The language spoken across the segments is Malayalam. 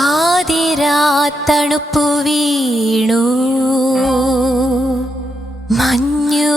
പാതിരാ തണുപ്പു വീണു. മഞ്ഞു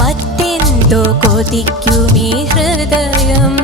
മറ്റെന്തോ കൊതിക്കുമീ ഹൃദയം.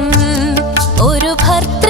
ഒരു ഭർത്തൃമതിയുടെ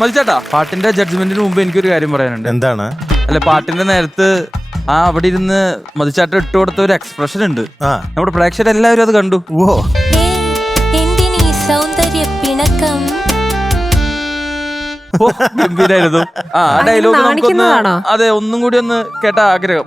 മതിച്ചേട്ടാ പാട്ടിന്റെ ജഡ്ജ്മെന്റിന് മുമ്പ് എനിക്കൊരു കാര്യം പറയാനുണ്ട്. എന്താണ്? അല്ല പാട്ടിന്റെ നേരത്ത് ആ അവിടെ ഇരുന്ന് മതിച്ചാട്ട ഇട്ട് കൊടുത്ത ഒരു എക്സ്പ്രഷൻ ഉണ്ട്. ആ. നമ്മുടെ പ്രേക്ഷകരെല്ലാവരും അത് കണ്ടു. ഓ. സൗന്ദര്യ പിണക്കം? ഓ, ഗംഭീരായിരുന്നു. ആ ആ ഡയലോഗ് നമുക്കൊന്ന് നാണിക്കുന്നതാണോ? അതെ ഒന്നും കൂടി ഒന്ന് കേട്ട ആഗ്രഹം.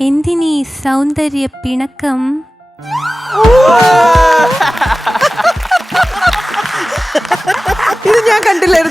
എന്തിനീ സൗന്ദര്യ പിണക്കം ഇത് ഞാൻ കണ്ടില്ലായിരുന്നു കേട്ടോ. ഇത് ഞാൻ കണ്ടില്ല.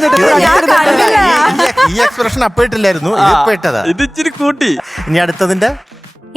ഈ- എക്സ്പ്രഷൻ അപ്പൊ ഇട്ടില്ലായിരുന്നു. ഇതിപ്പോ ഇത് ഇച്ചിരി കൂട്ടി. ഇനി അടുത്തതിന്റെ?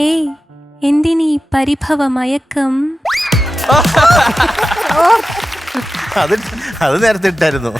ഏ എന്തിനീ പരിഭവമയക്കം അത് അത് നേരത്തെ ഇട്ടായിരുന്നു.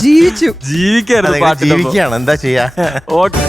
ജീവിച്ചു. ജീവിക്കായിരുന്നു ജീവിക്കുകയാണ്? എന്താ ചെയ്യാ? ഓക്കെ